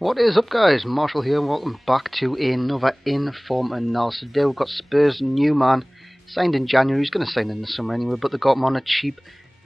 What is up guys, Marshall here and welcome back to another Inform analysis. Today we've got Spurs new man, signed in January, he's going to sign in the summer anyway, but they got him on a cheap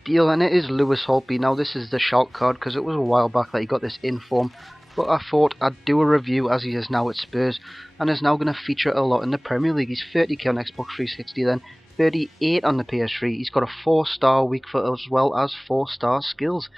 deal and it is Lewis Holtby. Now this is the shout card because it was a while back that he got this Inform, but I thought I'd do a review as he is now at Spurs and is now going to feature a lot in the Premier League. He's 30k on Xbox 360 then, 38 on the PS3, he's got a 4 star weak foot as well as 4 star skills.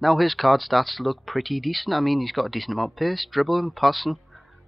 Now his card stats look pretty decent. I mean, he's got a decent amount of pace, dribbling, passing.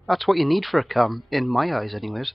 That's what you need for a cam, in my eyes anyways.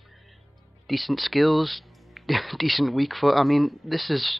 Decent skills, decent weak foot. I mean, this is,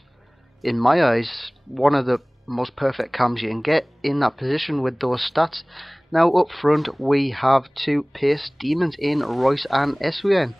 in my eyes, one of the most perfect cams you can get in that position with those stats. Now up front we have two pace demons in Reus and SWN.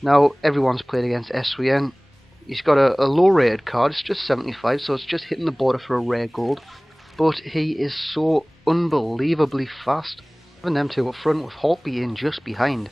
Now everyone's played against SWN. He's got a, a low rated card, it's just 75 so it's just hitting the border for a rare gold but he is so unbelievably fast. Having them two up front with Holtby in just behind,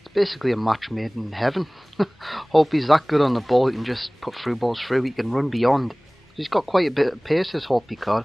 it's basically a match made in heaven. Holtby's that good on the ball, he can just put through balls through, he can run beyond. He's got quite a bit of pace, his Holtby card,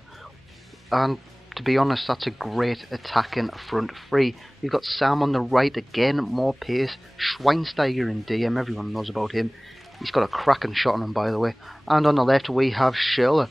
and to be honest, that's a great attacking front three. You've got Sam on the right again, more pace. Schweinsteiger in DM, everyone knows about him. He's got a cracking shot on him, by the way. And on the left, we have Schiller.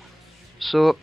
So,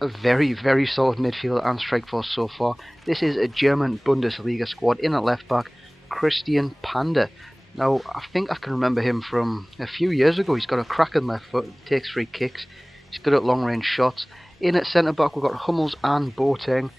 a very, very solid midfield and strike force so far. This is a German Bundesliga squad in at left back, Christian Pander. Now, I think I can remember him from a few years ago. He's got a cracking left foot, takes free kicks, he's good at long range shots. In at centre back, we've got Hummels and Boateng.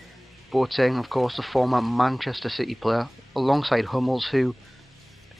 Boateng, of course, the former Manchester City player, alongside Hummels, who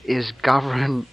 is gathering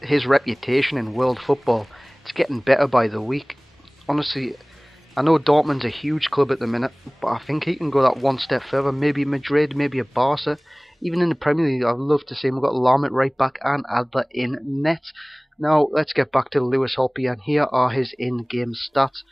his reputation in world football. It's getting better by the week. Honestly, I know Dortmund's a huge club at the minute, but I think he can go that one step further. Maybe Madrid, maybe a Barca. Even in the Premier League, I'd love to see him. We've got Lahm right back and Adler in net. Now, let's get back to Lewis Holtby, and here are his in-game stats.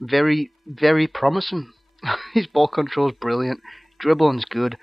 Very, very promising. his ball control is brilliant. Dribbling's good.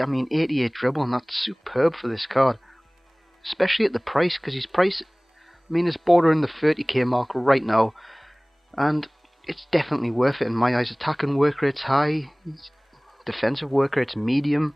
I mean, 88 dribbling, that's superb for this card. Especially at the price, because his price, I mean, is bordering the 30k mark right now. And it's definitely worth it in my eyes. Attacking work rate's high, defensive work rate's medium.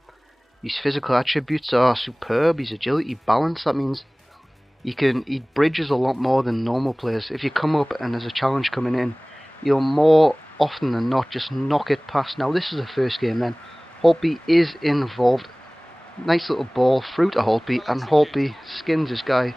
His physical attributes are superb. His agility, balance. That means he can he bridges a lot more than normal players. If you come up and there's a challenge coming in, you'll more often than not just knock it past. Now this is the first game then. Holtby is involved. Nice little ball through to Holtby and Holtby skins this guy.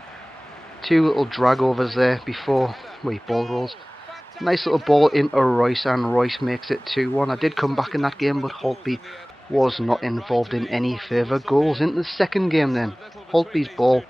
Two little drag overs there before wait ball rolls. Nice little ball into Reus, and Reus makes it 2-1. I did come back in that game but Holtby was not involved in any further goals. Into the second game then, Holtby's ball.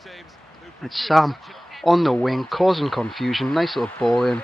It's Sam on the wing causing confusion. Nice little ball in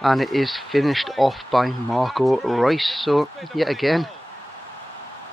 and it is finished off by Marco Reus. So yet again,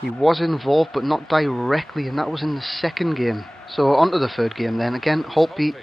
he was involved but not directly and that was in the second game. So on to the third game then. Again, Holtby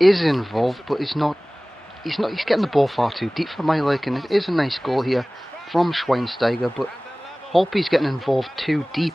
is involved but he's not he's not he's getting the ball far too deep for my liking. It is a nice goal here from Schweinsteiger, but Holtby's getting involved too deep.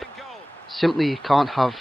Simply can't have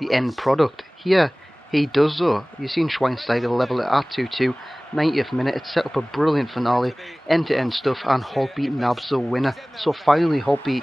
the end product. Here he does though. You've seen Schweinsteiger level it at 2-2, 90th minute. It set up a brilliant finale, end-to-end -end stuff, and Holtby nabs the winner. So finally Holtby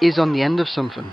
is on the end of something.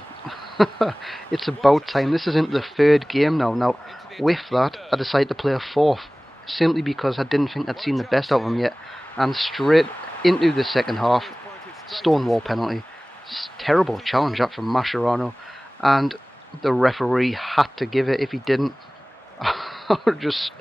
it's about time. This isn't the third game now. Now, with that, I decided to play a fourth simply because I didn't think I'd seen the best of him yet. And straight into the second half, stonewall penalty. Terrible challenge up from Mascherano, and the referee had to give it. If he didn't, I would just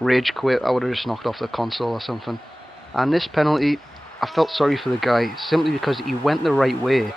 rage quit. I would have just knocked off the console or something. And this penalty, I felt sorry for the guy simply because he went the right way.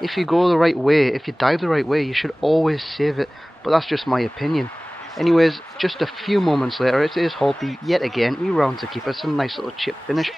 If you go the right way, if you dive the right way, you should always save it. But that's just my opinion. Anyways, just a few moments later, it is Holtby yet again. He rounds the keeper. It's a nice little chip finish.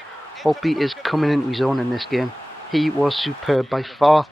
Holtby is coming into his own in this game. He was superb by far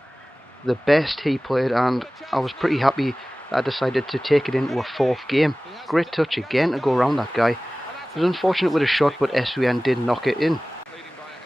the best he played and I was pretty happy I decided to take it into a fourth game. Great touch again to go around that guy. It was unfortunate with a shot but SWN did knock it in.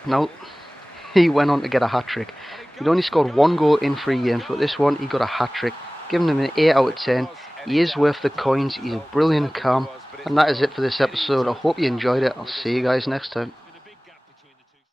Now, he went on to get a hat-trick. He'd only scored one goal in three games but this one he got a hat-trick. Giving him an 8 out of 10. He is worth the coins. He's a brilliant cam. And that is it for this episode. I hope you enjoyed it. I'll see you guys next time.